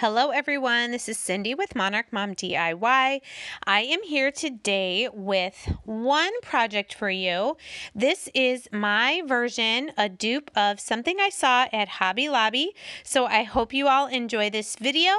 Hello everyone, this is Cindy with Monarch Mom DIY. I am here today with one project for you. This is my version, a dupe of something I saw at Hobby Lobby. So I hope you all enjoy this video.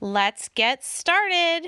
Let's get started.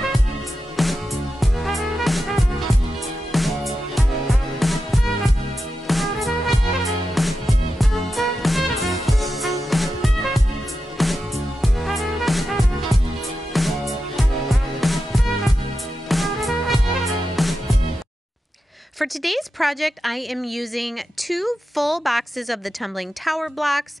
For today's project, I am using two full boxes of the Tumbling Tower blocks,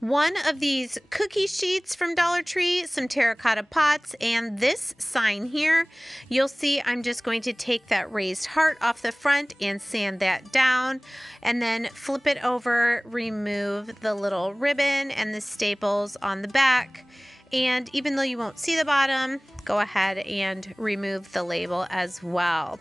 one of these cookie sheets from Dollar Tree, some terracotta pots, and this sign here. You'll see I'm just going to take that raised heart off the front and sand that down, and then flip it over, remove the little ribbon and the staples on the back, and even though you won't see the bottom, go ahead and remove the label as well.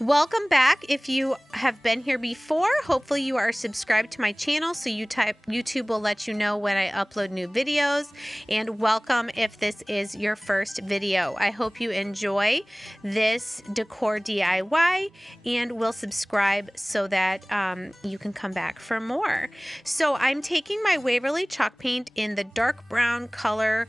Welcome back. If you have been here before, hopefully you are subscribed to my channel so you type YouTube will let you know when I upload new videos. And welcome if this is your first video. I hope you enjoy this decor DIY and will subscribe so that um, you can come back for more. So I'm taking my Waverly chalk paint in the dark brown color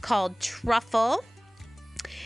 called Truffle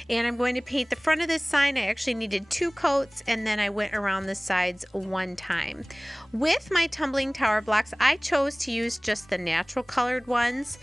and I'm going to paint the front of this sign. I actually needed two coats and then I went around the sides one time. With my tumbling tower blocks, I chose to use just the natural colored ones.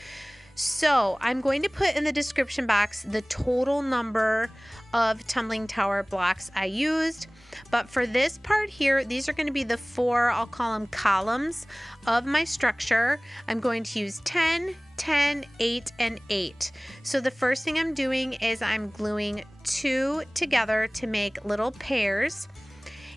So I'm going to put in the description box the total number of tumbling tower blocks I used. But for this part here, these are going to be the four, I'll call them columns of my structure. I'm going to use 10, 10, 8, and 8. So the first thing I'm doing is I'm gluing two together to make little pairs.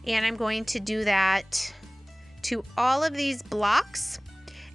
And I'm going to do that to all of these blocks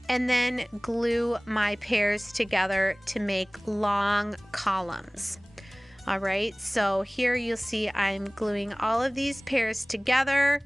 and then glue my pairs together to make long columns. All right, so here you'll see I'm gluing all of these pairs together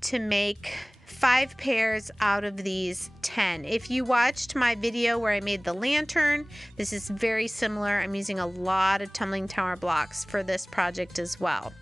to make five pairs out of these 10. If you watched my video where I made the lantern, this is very similar. I'm using a lot of tumbling tower blocks for this project as well.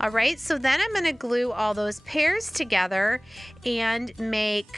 All right, so then I'm gonna glue all those pairs together and make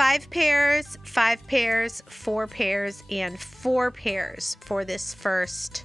five pairs, five pairs, four pairs, and four pairs for this first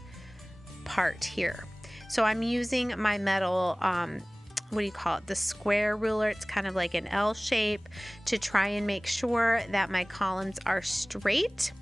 part here. So I'm using my metal, um, what do you call it, the square ruler. It's kind of like an L shape to try and make sure that my columns are straight.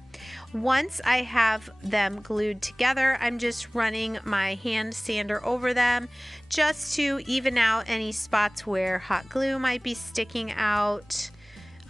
Once I have them glued together, I'm just running my hand sander over them just to even out any spots where hot glue might be sticking out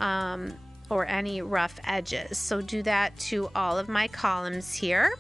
um, or any rough edges. So do that to all of my columns here.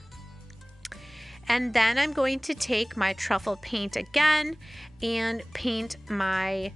And then I'm going to take my truffle paint again and paint my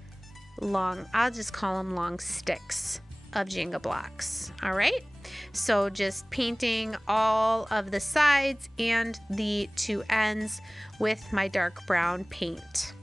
long, I'll just call them long sticks of Jenga blocks. All right. So just painting all of the sides and the two ends with my dark brown paint.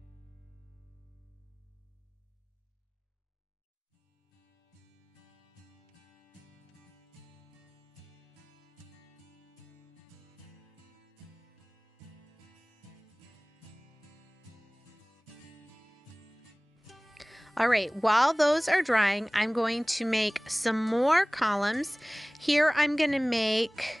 All right, while those are drying, I'm going to make some more columns. Here I'm going to make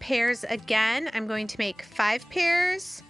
pairs again. I'm going to make five pairs,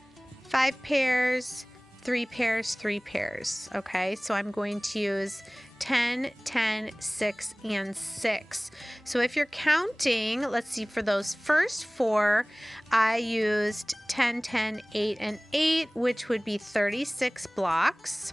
five pairs, three pairs, three pairs. Okay, so I'm going to use 10, 10, 6, and 6. So if you're counting, let's see, for those first four, I used 10, 10, 8, and 8, which would be 36 blocks.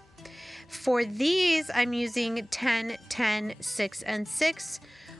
For these, I'm using 10, 10, 6, and 6,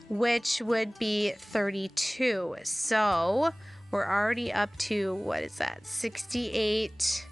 which would be 32. So we're already up to, what is that, 68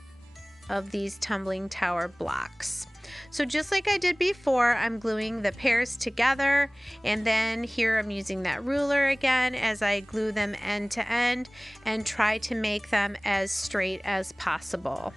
of these tumbling tower blocks. So just like I did before, I'm gluing the pairs together and then here I'm using that ruler again as I glue them end to end and try to make them as straight as possible.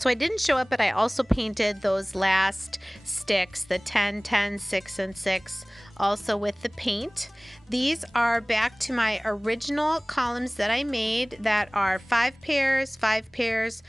So I didn't show up, but I also painted those last sticks, the 10, 10, 6, and 6, also with the paint. These are back to my original columns that I made that are five pairs, five pairs,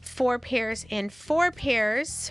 four pairs, and four pairs.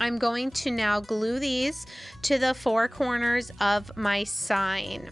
I'm going to now glue these to the four corners of my sign.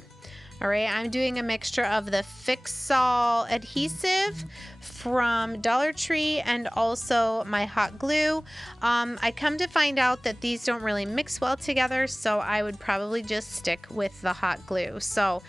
All right, I'm doing a mixture of the Fix-All adhesive from Dollar Tree and also my hot glue. Um, I come to find out that these don't really mix well together, so I would probably just stick with the hot glue. So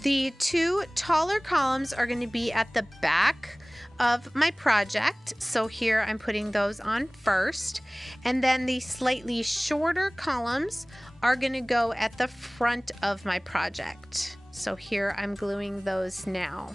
the two taller columns are going to be at the back of my project. So here I'm putting those on first. And then the slightly shorter columns are going to go at the front of my project. So here I'm gluing those now.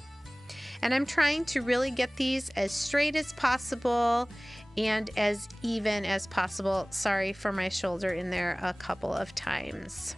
And I'm trying to really get these as straight as possible and as even as possible. Sorry for my shoulder in there a couple of times.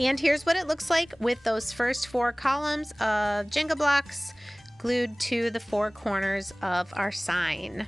And here's what it looks like with those first four columns of Jenga blocks glued to the four corners of our sign.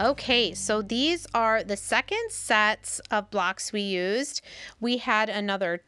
Okay, so these are the second sets of blocks we used. We had another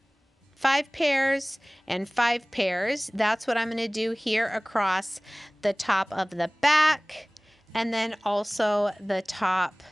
five pairs and five pairs. That's what I'm going to do here across the top of the back and then also the top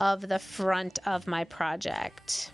of the front of my project.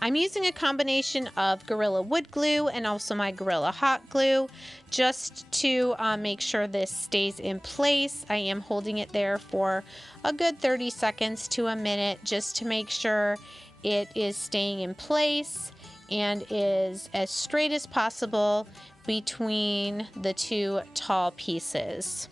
I'm using a combination of Gorilla Wood Glue and also my Gorilla Hot Glue just to uh, make sure this stays in place. I am holding it there for a good 30 seconds to a minute just to make sure it is staying in place and is as straight as possible between the two tall pieces.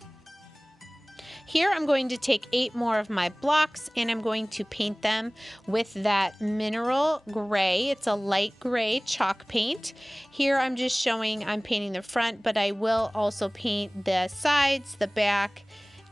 Here I'm going to take eight more of my blocks and I'm going to paint them with that mineral gray. It's a light gray chalk paint. Here I'm just showing I'm painting the front, but I will also paint the sides, the back,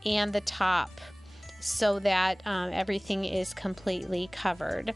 and the top so that um, everything is completely covered.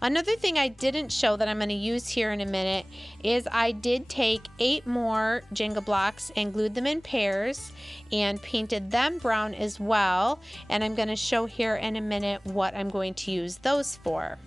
Another thing I didn't show that I'm going to use here in a minute is I did take eight more Jenga blocks and glued them in pairs and painted them brown as well. And I'm going to show here in a minute what I'm going to use those for.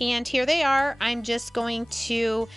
And here they are. I'm just going to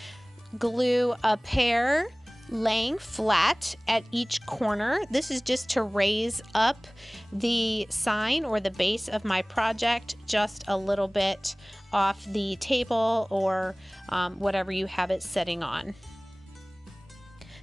glue a pair laying flat at each corner. This is just to raise up the sign or the base of my project just a little bit off the table or um, whatever you have it setting on.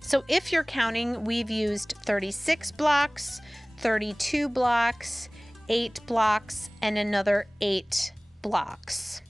So if you're counting, we've used 36 blocks, 32 blocks, 8 blocks, and another 8 blocks.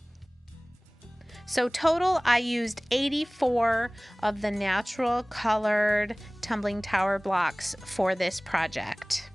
So total, I used 84 of the natural colored tumbling tower blocks for this project.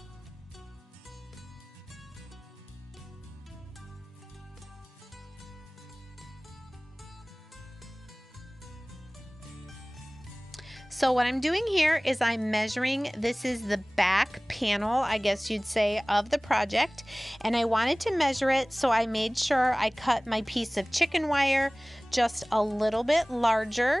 So what I'm doing here is I'm measuring, this is the back panel, I guess you'd say, of the project. And I wanted to measure it, so I made sure I cut my piece of chicken wire just a little bit larger.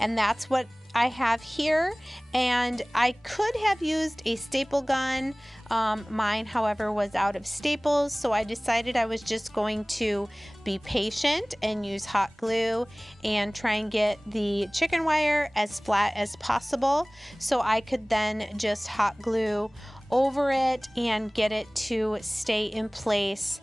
And that's what I have here and I could have used a staple gun um, mine however was out of staples so I decided I was just going to be patient and use hot glue and try and get the chicken wire as flat as possible so I could then just hot glue over it and get it to stay in place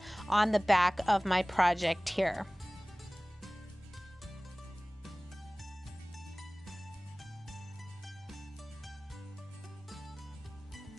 on the back of my project here.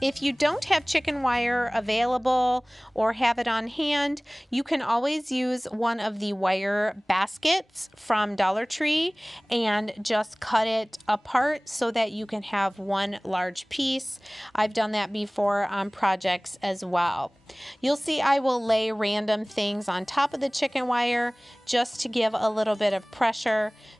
If you don't have chicken wire available or have it on hand, you can always use one of the wire baskets from Dollar Tree and just cut it apart so that you can have one large piece. I've done that before on projects as well. You'll see I will lay random things on top of the chicken wire just to give a little bit of pressure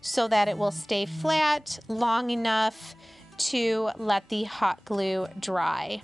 so that it will stay flat long enough to let the hot glue dry.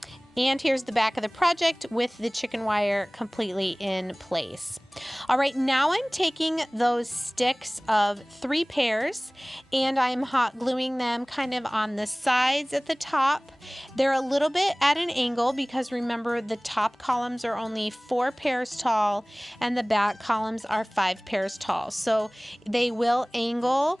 And here's the back of the project with the chicken wire completely in place. All right, now I'm taking those sticks of three pairs and I'm hot gluing them kind of on the sides at the top. They're a little bit at an angle because remember the top columns are only four pairs tall and the back columns are five pairs tall. So they will angle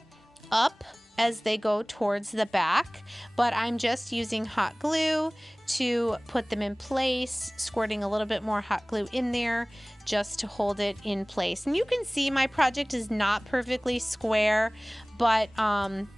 up as they go towards the back, but I'm just using hot glue to put them in place, squirting a little bit more hot glue in there just to hold it in place. And you can see my project is not perfectly square, but um,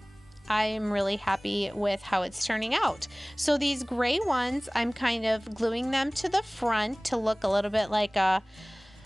I'm really happy with how it's turning out. So these gray ones, I'm kind of gluing them to the front to look a little bit like a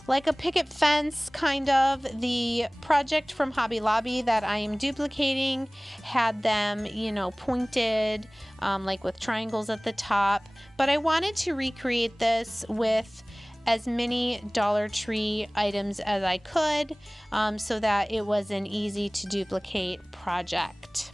like a picket fence kind of. The project from Hobby Lobby that I am duplicating had them, you know, pointed um, like with triangles at the top. But I wanted to recreate this with as many Dollar Tree items as I could um, so that it was an easy to duplicate project.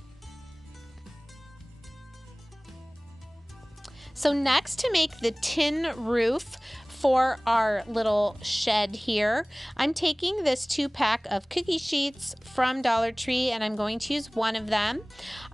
So next to make the tin roof, for our little shed here, I'm taking this two pack of cookie sheets from Dollar Tree and I'm going to use one of them.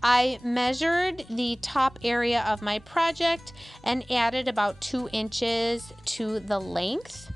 I measured the top area of my project and added about two inches to the length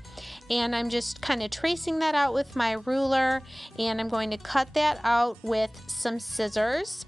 and I'm just kind of tracing that out with my ruler and I'm going to cut that out with some scissors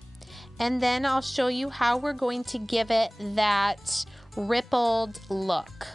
and then I'll show you how we're going to give it that rippled look.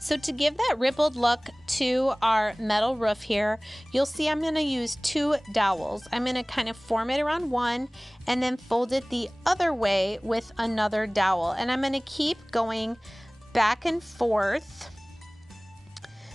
So to give that rippled look to our metal roof here, you'll see I'm going to use two dowels. I'm going to kind of form it around one and then fold it the other way with another dowel. And I'm going to keep going back and forth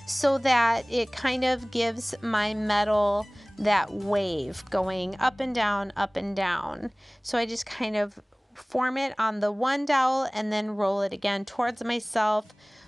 so that it kind of gives my metal that wave going up and down, up and down. So I just kind of form it on the one dowel and then roll it again towards myself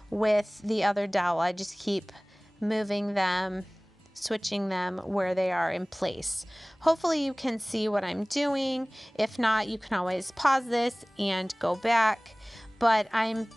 with the other dowel. I just keep moving them, switching them where they are in place. Hopefully you can see what I'm doing. If not, you can always pause this and go back. But I'm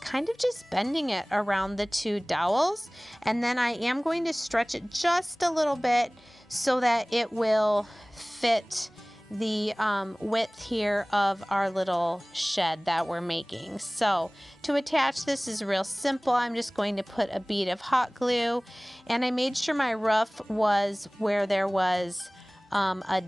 kind of just bending it around the two dowels. And then I am going to stretch it just a little bit so that it will fit the um, width here of our little shed that we're making. So to attach this is real simple. I'm just going to put a bead of hot glue and I made sure my roof was where there was um, a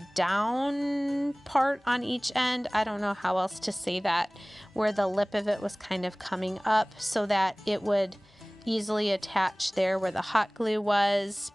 down part on each end. I don't know how else to say that, where the lip of it was kind of coming up so that it would easily attach there where the hot glue was.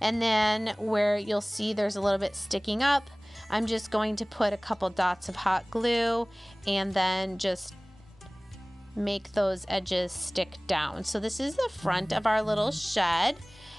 And then where you'll see there's a little bit sticking up, I'm just going to put a couple dots of hot glue and then just make those edges stick down. So this is the front of our little shed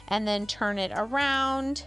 and then turn it around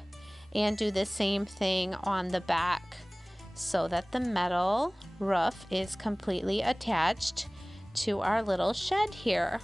and do the same thing on the back so that the metal roof is completely attached to our little shed here.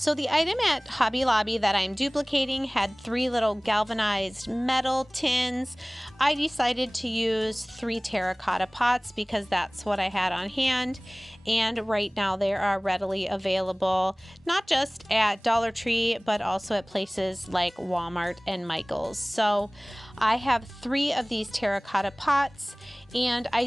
So the item at Hobby Lobby that I'm duplicating had three little galvanized metal tins. I decided to use three terracotta pots because that's what I had on hand. And right now they are readily available, not just at Dollar Tree, but also at places like Walmart and Michael's. So I have three of these terracotta pots and I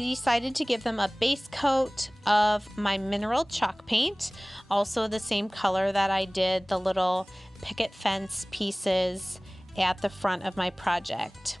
decided to give them a base coat of my mineral chalk paint, also the same color that I did the little picket fence pieces at the front of my project.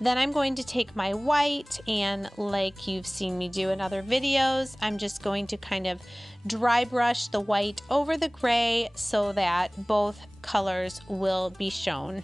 Then I'm going to take my white and like you've seen me do in other videos, I'm just going to kind of dry brush the white over the gray so that both colors will be shown.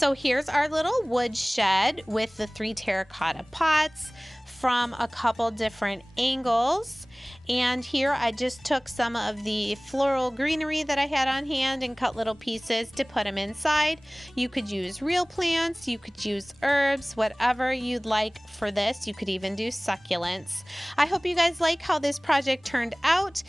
So here's our little wood shed with the three terracotta pots from a couple different angles. And here I just took some of the floral greenery that I had on hand and cut little pieces to put them inside. You could use real plants, you could use herbs, whatever you'd like for this. You could even do succulents. I hope you guys like how this project turned out.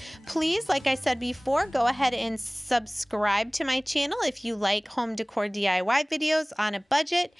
Please, like I said before, go ahead and subscribe to my channel if you like home decor DIY videos on a budget.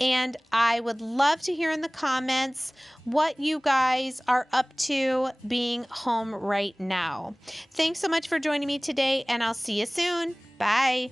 And I would love to hear in the comments what you guys are up to being home right now. Thanks so much for joining me today, and I'll see you soon. Bye.